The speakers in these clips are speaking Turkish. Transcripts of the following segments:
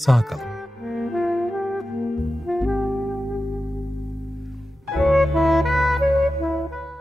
sağ kalın.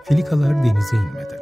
Filikalar denize inmeden.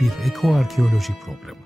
Bir ekoarkeoloji programı.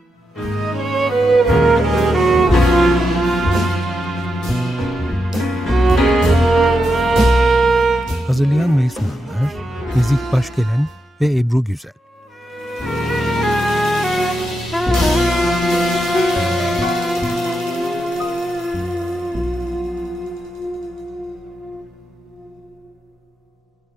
Hazırlayan ve sunanlar Nezih Başgelen ve Ebru Güzel.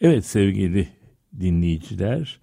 Evet sevgili dinleyiciler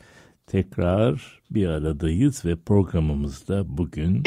tekrar bir aradayız ve programımızda bugün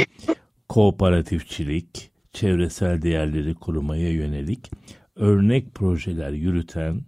kooperatifçilik, çevresel değerleri korumaya yönelik örnek projeler yürüten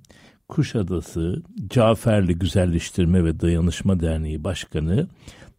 Kuşadası Caferli Güzelleştirme ve Dayanışma Derneği Başkanı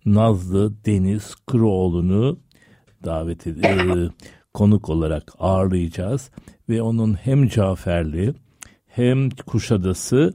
Nazlı Deniz Kıroğlu'nu davet ed- e, konuk olarak ağırlayacağız ve onun hem Caferli hem Kuşadası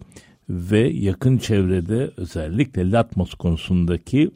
ve yakın çevrede özellikle Latmos konusundaki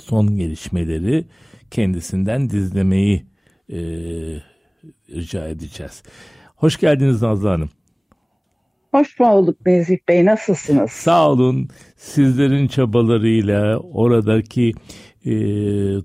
son gelişmeleri kendisinden dizlemeyi e, rica edeceğiz. Hoş geldiniz Nazlı Hanım. Hoş bulduk Nezih Bey. Nasılsınız? Sağ olun. Sizlerin çabalarıyla oradaki e,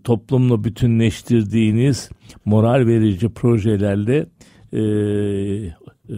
toplumla bütünleştirdiğiniz moral verici projelerle e, e,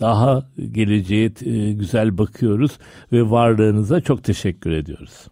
daha geleceğe e, güzel bakıyoruz ve varlığınıza çok teşekkür ediyoruz.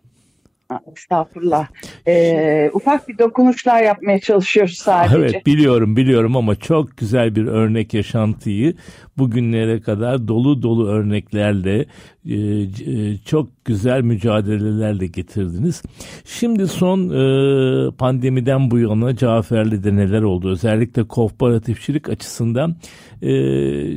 Estağfurullah. Ee, ufak bir dokunuşlar yapmaya çalışıyoruz sadece. Evet biliyorum biliyorum ama çok güzel bir örnek yaşantıyı bugünlere kadar dolu dolu örneklerle e, e, çok güzel mücadelelerle getirdiniz. Şimdi son e, pandemiden bu yana Caferli'de neler oldu? Özellikle kooperatifçilik açısından e,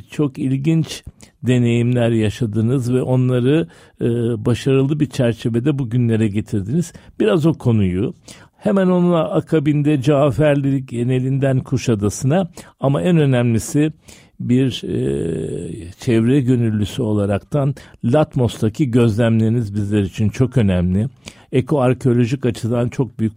çok ilginç deneyimler yaşadınız ve onları e, başarılı bir çerçevede bugünlere getirdiniz. Biraz o konuyu hemen onun akabinde Caferlilik genelinden Kuşadası'na ama en önemlisi bir e, çevre gönüllüsü olaraktan Latmos'taki gözlemleriniz bizler için çok önemli. Ekoarkeolojik açıdan çok büyük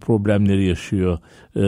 problemleri yaşıyor e,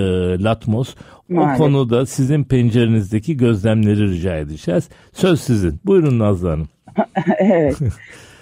Latmos. Maalesef. O konuda sizin pencerenizdeki gözlemleri rica edeceğiz. Söz sizin. Buyurun Nazlı Hanım. evet.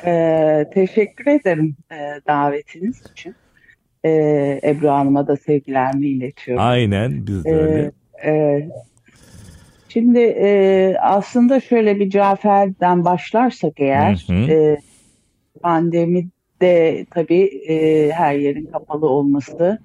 Ee, teşekkür ederim e, davetiniz için. Ee, Ebru Hanım'a da sevgilerimi iletiyorum. Aynen biz de öyle. Ee, e, şimdi e, aslında şöyle bir Cafer'den başlarsak eğer Hı hı. e, pandemide tabii e, her yerin kapalı olması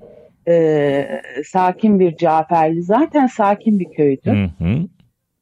e, sakin bir Caferli zaten sakin bir köydü. Hı hı.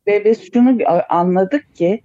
Ve biz şunu anladık ki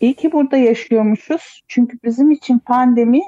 iyi ki burada yaşıyormuşuz. Çünkü bizim için pandemiyi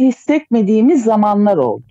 hissetmediğimiz zamanlar oldu.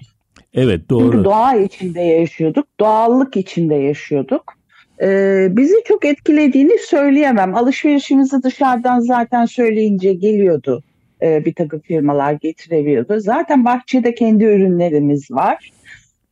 Evet Çünkü doğru. doğa içinde yaşıyorduk, doğallık içinde yaşıyorduk. Ee, bizi çok etkilediğini söyleyemem. Alışverişimizi dışarıdan zaten söyleyince geliyordu. Ee, bir takım firmalar getirebiliyordu. Zaten bahçede kendi ürünlerimiz var.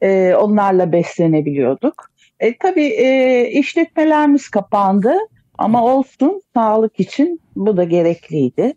Ee, onlarla beslenebiliyorduk. E, tabii e, işletmelerimiz kapandı ama olsun sağlık için bu da gerekliydi.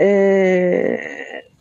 E,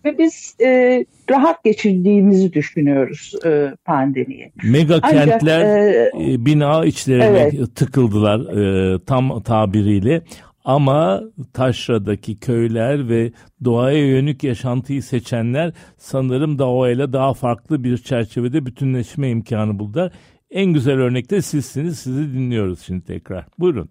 ve biz e, rahat geçirdiğimizi düşünüyoruz e, pandemiyi. Mega Ancak, kentler e, e, bina içlerine Evet. tıkıldılar e, tam tabiriyle. Ama taşradaki köyler ve doğaya yönük yaşantıyı seçenler sanırım doğayla daha farklı bir çerçevede bütünleşme imkanı buldular. En güzel örnek de sizsiniz. Sizi dinliyoruz şimdi tekrar. Buyurun.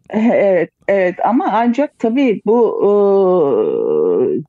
Evet, evet ama ancak tabii bu e,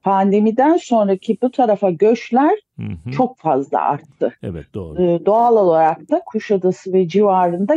pandemiden sonraki bu tarafa göçler Hı hı. çok fazla arttı. Evet doğru. E, doğal olarak da Kuşadası ve civarında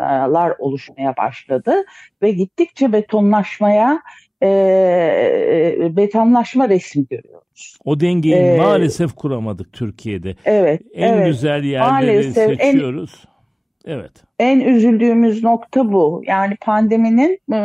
yapılaşmalar oluşmaya başladı ve gittikçe betonlaşmaya e, betonlaşma resmi görüyoruz. O dengeyi e, maalesef kuramadık Türkiye'de. Evet, En evet. güzel yerleri Maalesef en- seçiyoruz. Evet. En üzüldüğümüz nokta bu. Yani pandeminin e,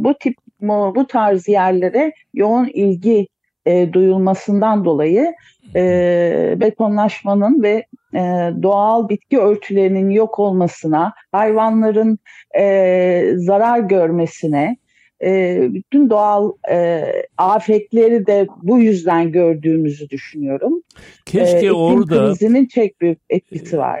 bu tip bu tarz yerlere yoğun ilgi e, duyulmasından dolayı e, betonlaşmanın ve e, doğal bitki örtülerinin yok olmasına, hayvanların e, zarar görmesine, e, bütün doğal e, afetleri de bu yüzden gördüğümüzü düşünüyorum. Keşke e, orada krizinin çok büyük etkisi var.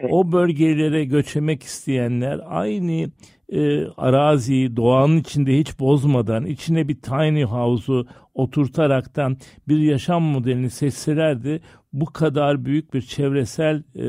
Evet. O bölgelere göçemek isteyenler aynı e, araziyi doğanın içinde hiç bozmadan içine bir tiny house'u oturtaraktan bir yaşam modelini seçselerdi bu kadar büyük bir çevresel e,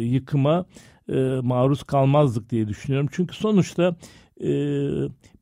yıkıma e, maruz kalmazdık diye düşünüyorum. Çünkü sonuçta e,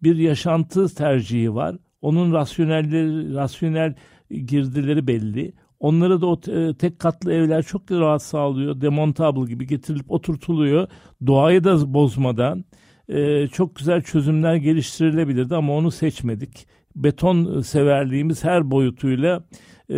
bir yaşantı tercihi var. Onun rasyonelleri, rasyonel girdileri belli. Onlara da o tek katlı evler çok rahat sağlıyor. Demontable gibi getirilip oturtuluyor. Doğayı da bozmadan e, çok güzel çözümler geliştirilebilirdi ama onu seçmedik. Beton severliğimiz her boyutuyla e,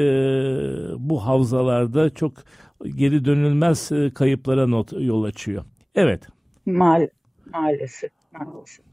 bu havzalarda çok geri dönülmez e, kayıplara not, yol açıyor. Evet. Mal, maalesef. maalesef.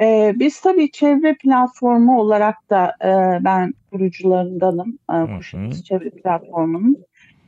Ee, biz tabii çevre platformu olarak da e, ben kurucularındanım. E, Kuşatız Çevre Platformu'nun.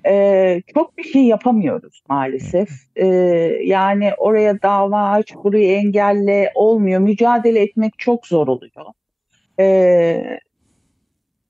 E, çok bir şey yapamıyoruz maalesef. E, yani oraya dava aç, burayı engelle olmuyor. Mücadele etmek çok zor oluyor. E,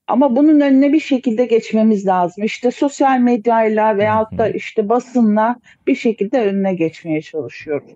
ama bunun önüne bir şekilde geçmemiz lazım. İşte sosyal medyayla veyahut da işte basınla bir şekilde önüne geçmeye çalışıyoruz.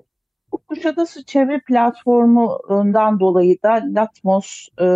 Bu Kuşadası Çevre Platformu'ndan dolayı da Latmos e,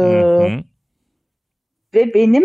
ve benim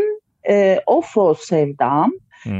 e, offroad sevdam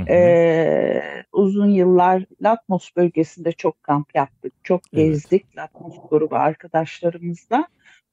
e, uzun yıllar Latmos bölgesinde çok kamp yaptık, çok gezdik evet. Latmos grubu arkadaşlarımızla.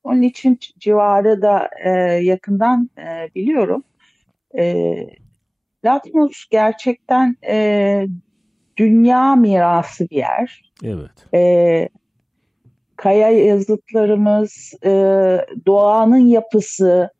Onun için civarı da e, yakından e, biliyorum. E, Latmos gerçekten e, dünya mirası bir yer. Evet. E, kaya yazıtlarımız, e, doğanın yapısı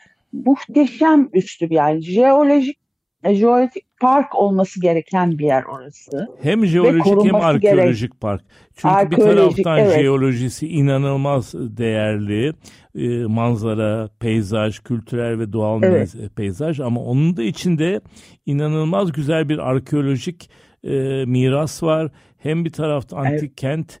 muhteşem üstü bir yer. Jeolojik jeolojik park olması gereken bir yer orası. Hem jeolojik hem arkeolojik gerek. park. Çünkü arkeolojik, bir taraftan evet. jeolojisi inanılmaz değerli. E, manzara, peyzaj, kültürel ve doğal evet. peyzaj ama onun da içinde inanılmaz güzel bir arkeolojik e, miras var. Hem bir tarafta antik evet. kent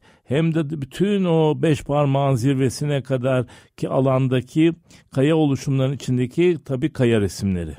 hem de bütün o beş parmağın zirvesine kadar ki alandaki kaya oluşumlarının içindeki tabii kaya resimleri.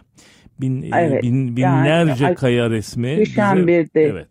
Bin, e, evet, bin, binlerce yani, kaya resmi. Düşen bir de. Evet.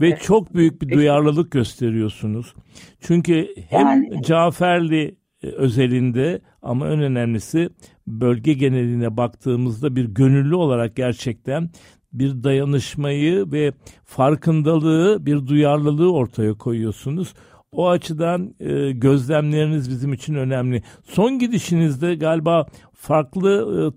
Ve evet. çok büyük bir duyarlılık gösteriyorsunuz. Çünkü hem yani, Caferli e, özelinde ama en önemlisi bölge geneline baktığımızda bir gönüllü olarak gerçekten bir dayanışmayı ve farkındalığı, bir duyarlılığı ortaya koyuyorsunuz. O açıdan e, gözlemleriniz bizim için önemli. Son gidişinizde galiba farklı e,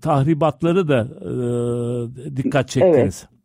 tahribatları da e, dikkat çektiniz. Evet.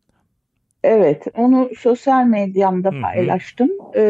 Evet, onu sosyal medyamda paylaştım. Ee,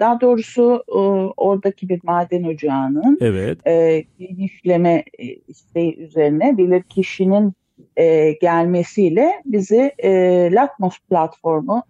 daha doğrusu e, oradaki bir maden ocağının evet. e, genişleme e, isteği üzerine bilir kişinin e, gelmesiyle bizi e, Latmos platformu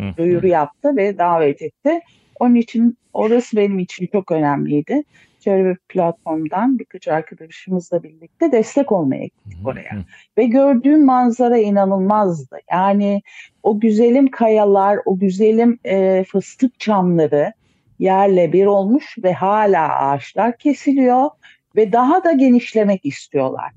e, duyuru yaptı ve davet etti. Onun için orası benim için çok önemliydi. Çevre platformdan birkaç arkadaşımızla birlikte destek olmaya gittik oraya. Ve gördüğüm manzara inanılmazdı. Yani o güzelim kayalar, o güzelim e, fıstık çamları yerle bir olmuş ve hala ağaçlar kesiliyor ve daha da genişlemek istiyorlar.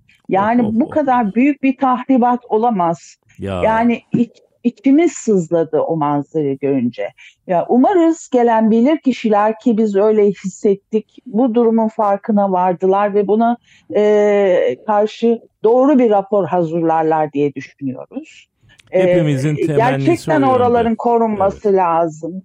Yani bu kadar büyük bir tahribat olamaz. Ya. Yani iç, içimiz sızladı o manzarayı görünce. Ya umarız gelen bilir kişiler ki biz öyle hissettik bu durumun farkına vardılar ve buna e, karşı doğru bir rapor hazırlarlar diye düşünüyoruz. E, Hepimizin e, Gerçekten oraların korunması evet. lazım.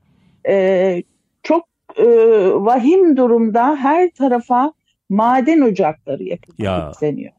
E, çok e, vahim durumda her tarafa maden ocakları yapılmak isteniyor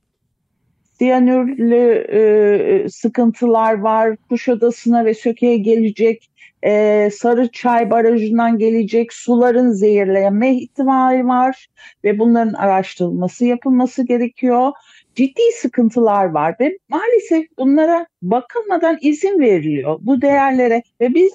siyanürlü e, sıkıntılar var. Kuşadası'na ve Söke'ye gelecek e, Sarıçay Barajı'ndan gelecek suların zehirlenme ihtimali var ve bunların araştırılması yapılması gerekiyor. Ciddi sıkıntılar var ve maalesef bunlara bakılmadan izin veriliyor bu değerlere ve biz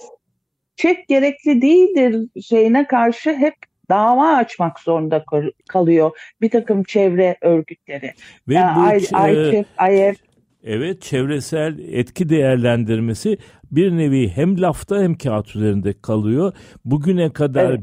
çek gerekli değildir şeyine karşı hep dava açmak zorunda kalıyor bir takım çevre örgütleri. Ve yani bu ICF, IF, Evet çevresel etki değerlendirmesi bir nevi hem lafta hem kağıt üzerinde kalıyor. Bugüne kadar evet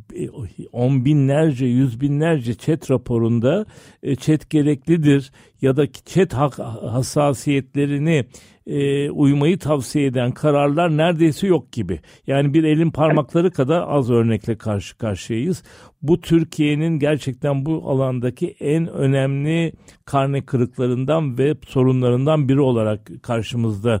on binlerce, yüz binlerce chat raporunda e, chat gereklidir ya da chat hassasiyetlerini e, uymayı tavsiye eden kararlar neredeyse yok gibi. Yani bir elin parmakları kadar az örnekle karşı karşıyayız. Bu Türkiye'nin gerçekten bu alandaki en önemli karne kırıklarından ve sorunlarından biri olarak karşımızda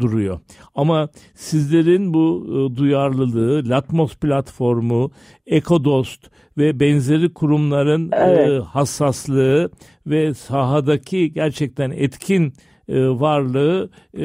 duruyor. Ama sizlerin bu e, duyarlılığı, Latmos platformu, Ecodost ve benzeri kurumların e, evet. e, hassaslığı ve sahadaki gerçekten etkin e, varlığı e,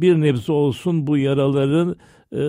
bir nebze olsun bu yaraların e,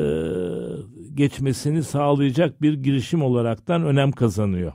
geçmesini sağlayacak bir girişim olaraktan önem kazanıyor.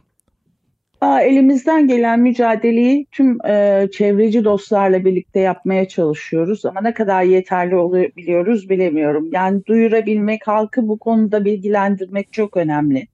Elimizden gelen mücadeleyi tüm e, çevreci dostlarla birlikte yapmaya çalışıyoruz ama ne kadar yeterli olabiliyoruz bilemiyorum. Yani duyurabilmek, halkı bu konuda bilgilendirmek çok önemli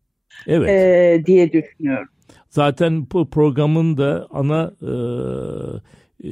evet. e, diye düşünüyorum. Zaten bu programın da ana e, e,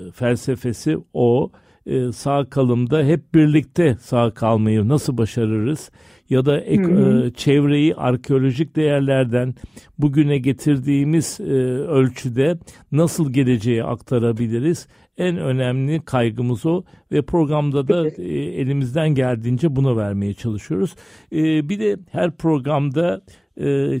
felsefesi o. E, sağ kalımda hep birlikte sağ kalmayı nasıl başarırız? Ya da ek, e, çevreyi arkeolojik değerlerden bugüne getirdiğimiz e, ölçüde nasıl geleceğe aktarabiliriz? En önemli kaygımız o ve programda da e, elimizden geldiğince bunu vermeye çalışıyoruz. E, bir de her programda e,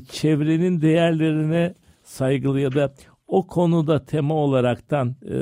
çevrenin değerlerine saygılı ya da o konuda tema olaraktan e,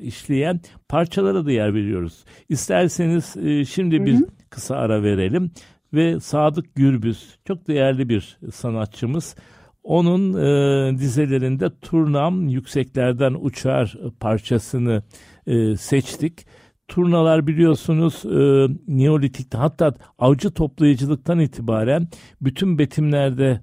işleyen parçalara da yer veriyoruz. İsterseniz e, şimdi bir hı hı. kısa ara verelim ve Sadık Gürbüz çok değerli bir sanatçımız. Onun e, dizelerinde Turnam Yükseklerden Uçar parçasını e, seçtik. Turnalar biliyorsunuz e, Neolitik'te hatta avcı toplayıcılıktan itibaren bütün betimlerde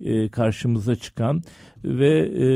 e, karşımıza çıkan ve e,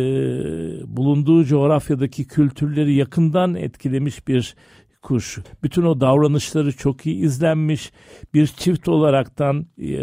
bulunduğu coğrafyadaki kültürleri yakından etkilemiş bir kuş. Bütün o davranışları çok iyi izlenmiş. Bir çift olaraktan e,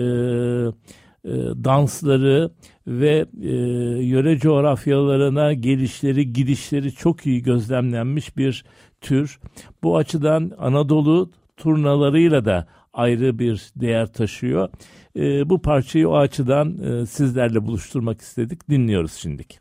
e, dansları ve e, yöre coğrafyalarına gelişleri, gidişleri çok iyi gözlemlenmiş bir tür. Bu açıdan Anadolu turnalarıyla da ayrı bir değer taşıyor. E, bu parçayı o açıdan e, sizlerle buluşturmak istedik. Dinliyoruz şimdiki.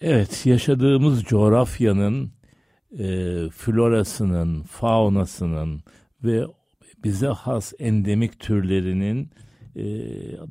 Evet, yaşadığımız coğrafyanın e, florasının, faunasının ve bize has endemik türlerinin e,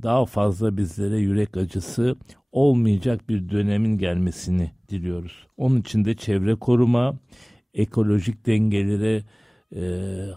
daha fazla bizlere yürek acısı olmayacak bir dönemin gelmesini diliyoruz. Onun için de çevre koruma, ekolojik dengelere, e,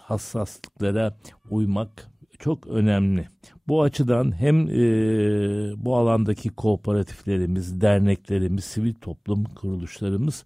hassaslıklara uymak çok önemli. Bu açıdan hem e, bu alandaki kooperatiflerimiz, derneklerimiz, sivil toplum kuruluşlarımız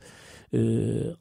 e,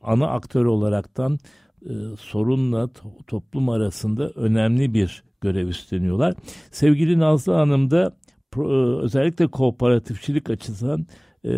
ana aktör olaraktan e, sorunla to- toplum arasında önemli bir görev üstleniyorlar. Sevgili Nazlı Hanım da pro, özellikle kooperatifçilik açısından e,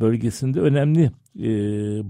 bölgesinde önemli e,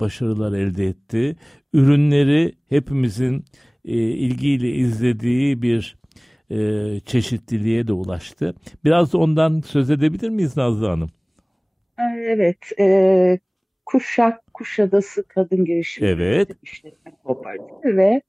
başarılar elde etti. Ürünleri hepimizin e, ilgiyle izlediği bir e, çeşitliliğe de ulaştı. Biraz da ondan söz edebilir miyiz Nazlı Hanım? Evet, e, Kuşak Kuşadası Kadın Girişim evet. İşletme Kooperatifi ve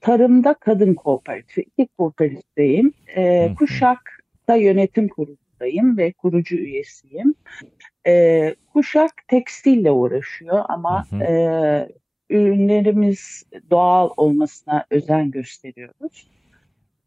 Tarımda Kadın Kooperatifi. İki kooperatifteyim. E, Kuşak'ta yönetim kurulundayım ve kurucu üyesiyim. E, Kuşak tekstille uğraşıyor ama e, ürünlerimiz doğal olmasına özen gösteriyoruz.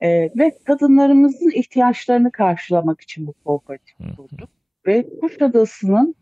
E, ve kadınlarımızın ihtiyaçlarını karşılamak için bu kooperatifi kurduk. Ve Kuşadası'nın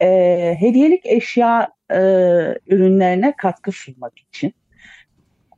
e, hediyelik eşya e, ürünlerine katkı sunmak için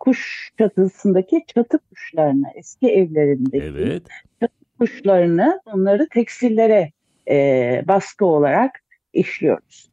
kuş çatısındaki çatı kuşlarını, eski evlerindeki evet. çatı kuşlarını onları tekstillere e, baskı olarak işliyoruz.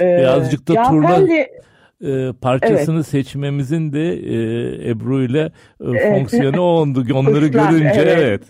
E, Birazcık da turna e, parçasını evet. seçmemizin de e, Ebru ile e, fonksiyonu oldu. Onları Kuşlar, görünce evet. evet.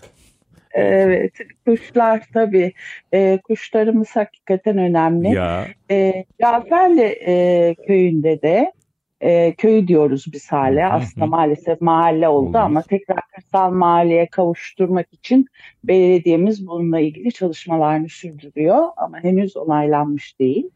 Evet, kuşlar tabii. E, kuşlarımız hakikaten önemli. Ya. E, Caferli e, köyünde de e, köyü diyoruz biz hala. Aslında maalesef mahalle oldu Olur. ama tekrar kırsal mahalleye kavuşturmak için belediyemiz bununla ilgili çalışmalarını sürdürüyor ama henüz onaylanmış değil.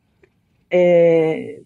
E,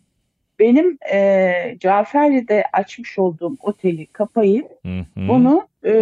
benim e, Caferli'de açmış olduğum oteli kapayıp Hı hı. bunu e,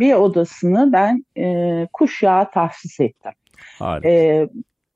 bir odasını ben e, kuşağa tahsis ettim. Harika. E,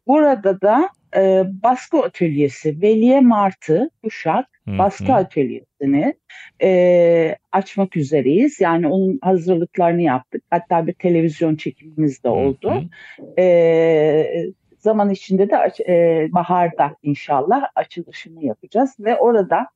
burada da e, baskı atölyesi Veliye Martı Kuşak baskı atölyesini e, açmak üzereyiz. Yani onun hazırlıklarını yaptık. Hatta bir televizyon çekimimiz de oldu. E, zaman içinde de e, baharda inşallah açılışını yapacağız ve orada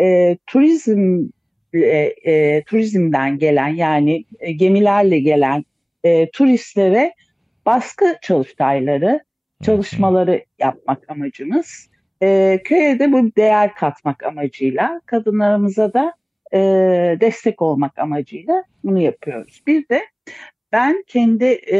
e, turizm e, e, turizmden gelen yani e, gemilerle gelen e, turistlere baskı çalıştayları çalışmaları yapmak amacımız. E, köye de bu değer katmak amacıyla kadınlarımıza da e, destek olmak amacıyla bunu yapıyoruz. Bir de ben kendi e,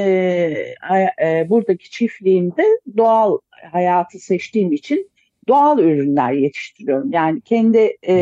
e, buradaki çiftliğimde doğal hayatı seçtiğim için doğal ürünler yetiştiriyorum. Yani kendi e,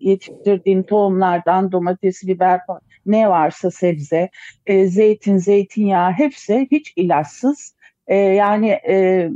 yetiştirdiğim tohumlardan domates, biber ne varsa sebze, e, zeytin, zeytinyağı hepsi hiç ilaçsız. E, yani e,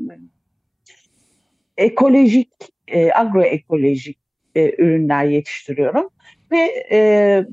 ekolojik, e, agroekolojik e, ürünler yetiştiriyorum ve e,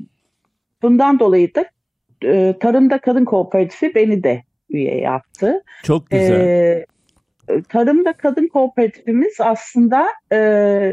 bundan dolayı da e, Tarımda Kadın Kooperatifi beni de üye yaptı. Çok güzel. Ee, Tarımda Kadın Kooperatifimiz aslında e,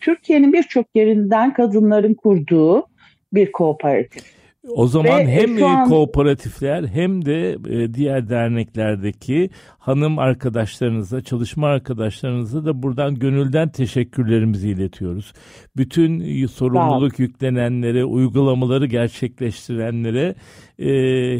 Türkiye'nin birçok yerinden kadınların kurduğu bir kooperatif. O zaman Ve, e, hem an- kooperatifler hem de e, diğer derneklerdeki hanım arkadaşlarınıza, çalışma arkadaşlarınıza da buradan gönülden teşekkürlerimizi iletiyoruz. Bütün sorumluluk yüklenenlere, uygulamaları gerçekleştirenlere e,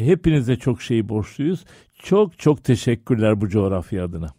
hepinize çok şey borçluyuz. Çok çok teşekkürler bu coğrafya adına.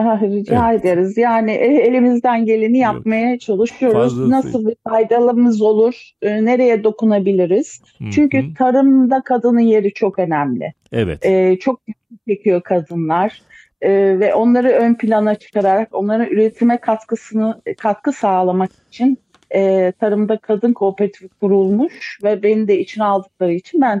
Rica Evet. ederiz. Yani e, elimizden geleni yapmaya çalışıyoruz. Fazlasıyla. Nasıl bir faydalımız olur, e, nereye dokunabiliriz? Hı Çünkü tarımda kadının yeri çok önemli. evet. e, çok çekiyor kadınlar E, ve onları ön plana çıkararak onların üretime katkısını katkı sağlamak için e, tarımda kadın kooperatifi kurulmuş ve beni de içine aldıkları için ben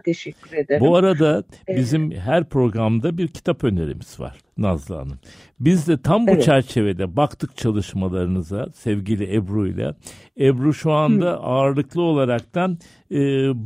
teşekkür ederim. Bu arada Evet. bizim her programda bir kitap önerimiz var Nazlı Hanım. Biz de tam bu Evet. çerçevede baktık çalışmalarınıza sevgili Ebru ile. Ebru şu anda ağırlıklı olaraktan e,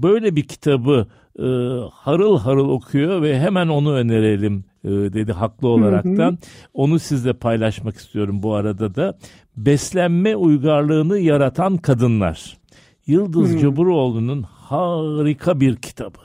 böyle bir kitabı e, harıl harıl okuyor ve hemen onu önerelim e, dedi haklı olaraktan. Onu sizle paylaşmak istiyorum bu arada da. Beslenme uygarlığını yaratan kadınlar. Yıldız Hmm. Cıburoğlu'nun harika bir kitabı.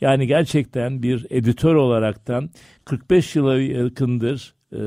Yani gerçekten bir editör olaraktan 45 yıla yakındır e,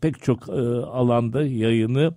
pek çok e, alanda yayını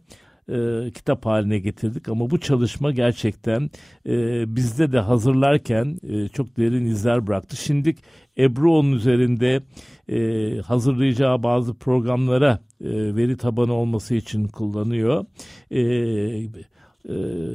e, kitap haline getirdik ama bu çalışma gerçekten e, bizde de hazırlarken e, çok derin izler bıraktı. Şimdi Ebru onun üzerinde e, hazırlayacağı bazı programlara e, veri tabanı olması için kullanıyor. E, e,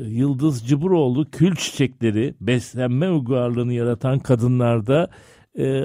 Yıldız Cıburoğlu kül çiçekleri beslenme uygarlığını yaratan kadınlarda e,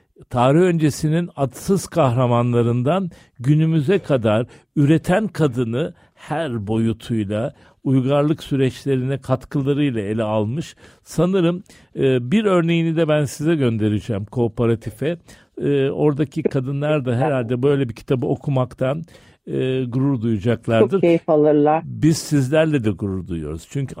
tarih öncesinin atsız kahramanlarından günümüze kadar üreten kadını her boyutuyla uygarlık süreçlerine katkılarıyla ele almış. Sanırım e, bir örneğini de ben size göndereceğim kooperatife. E, oradaki kadınlar da herhalde böyle bir kitabı okumaktan e, gurur Çok duyacaklardır. keyif alırlar. Biz sizlerle de gurur duyuyoruz. Çünkü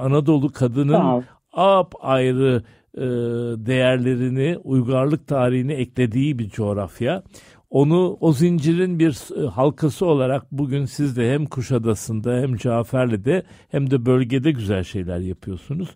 Anadolu kadının ap ayrı e, değerlerini, uygarlık tarihini eklediği bir coğrafya. Onu o zincirin bir e, halkası olarak bugün siz de hem Kuşadası'nda hem Caferli'de hem de bölgede güzel şeyler yapıyorsunuz.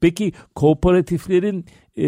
Peki kooperatiflerin e,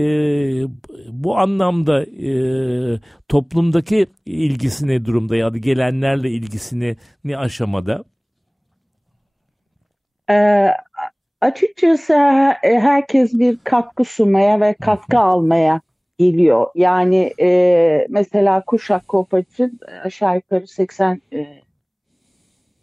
bu anlamda e, toplumdaki ilgisi ne durumda ya da gelenlerle ilgisini ne aşamada? Ee, açıkçası e, herkes bir katkı sunmaya ve katkı almaya geliyor. Yani e, mesela Kuşak Kooperatif aşağı yukarı 80 e,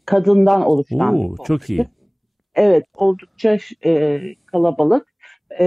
kadından oluşan Oo, çok iyi. Evet, oldukça e, kalabalık. E,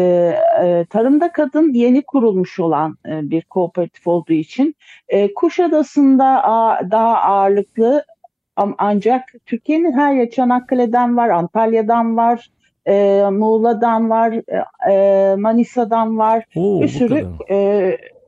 e, tarımda kadın yeni kurulmuş olan e, bir kooperatif olduğu için e, Kuşadası'nda a, daha ağırlıklı Ancak Türkiye'nin her yer Çanakkale'den var, Antalya'dan var, e, Muğla'dan var, e, e Manisa'dan var. Oo, bir sürü e,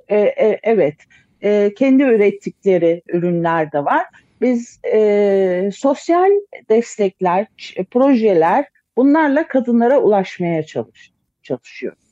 e, e, evet e, kendi ürettikleri ürünler de var. Biz e, sosyal destekler, projeler bunlarla kadınlara ulaşmaya çalış, çalışıyoruz.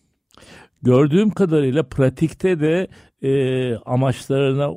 Gördüğüm kadarıyla pratikte de e, amaçlarına e,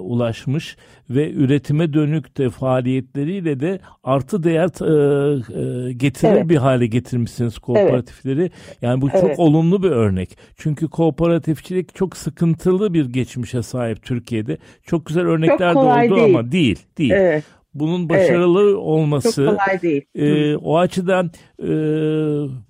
ulaşmış ve üretime dönük de faaliyetleriyle de artı değer e, e, getirir evet. bir hale getirmişsiniz kooperatifleri. Evet. Yani bu çok evet. olumlu bir örnek. Çünkü kooperatifçilik çok sıkıntılı bir geçmişe sahip Türkiye'de. Çok güzel örnekler de oldu değil. ama değil. Değil. Evet bunun başarılı evet. olması Çok kolay değil. E, o açıdan e,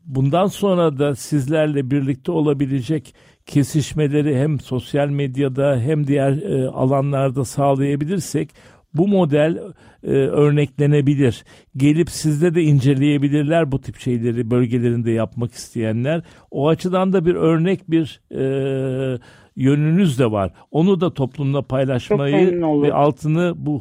bundan sonra da sizlerle birlikte olabilecek kesişmeleri hem sosyal medyada hem diğer e, alanlarda sağlayabilirsek bu model e, örneklenebilir. Gelip sizde de inceleyebilirler bu tip şeyleri bölgelerinde yapmak isteyenler. O açıdan da bir örnek bir e, yönünüz de var. Onu da toplumla paylaşmayı ve altını bu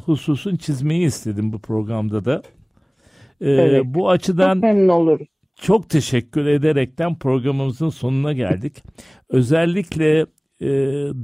hususun çizmeyi istedim bu programda da. Ee, evet. Bu açıdan çok memnun oluruz. Çok teşekkür ederekten programımızın sonuna geldik. Özellikle e,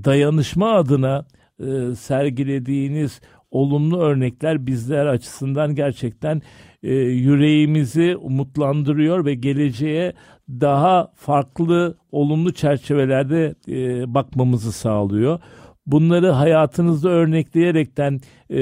dayanışma adına e, sergilediğiniz olumlu örnekler bizler açısından gerçekten e, yüreğimizi umutlandırıyor ve geleceğe daha farklı olumlu çerçevelerde e, bakmamızı sağlıyor. Bunları hayatınızda örnekleyerekten e,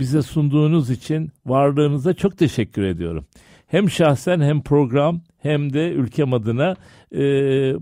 bize sunduğunuz için varlığınıza çok teşekkür ediyorum. Hem şahsen hem program hem de ülkem adına e,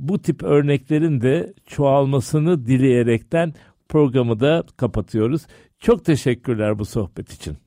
bu tip örneklerin de çoğalmasını dileyerekten programı da kapatıyoruz. Çok teşekkürler bu sohbet için.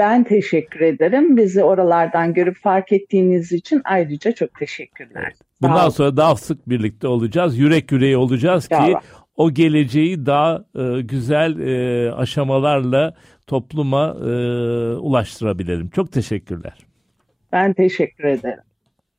Ben teşekkür ederim. Bizi oralardan görüp fark ettiğiniz için ayrıca çok teşekkürler. Bundan sonra daha sık birlikte olacağız. Yürek yüreği olacağız ki Sağ o geleceği daha e, güzel e, aşamalarla topluma e, ulaştırabilirim. Çok teşekkürler. Ben teşekkür ederim.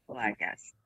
Kolay gelsin.